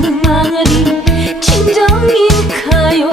말이 진정일까요?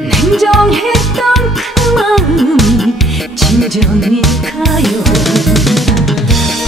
냉정했던 그 마음이 진정일까요?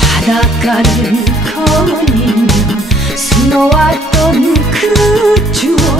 바닷가를 걸으며 수놓았던 그 추억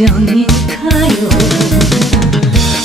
여정일까요.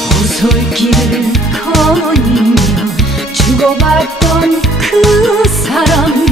호솔길을 걸으며 죽어봤던 그 사람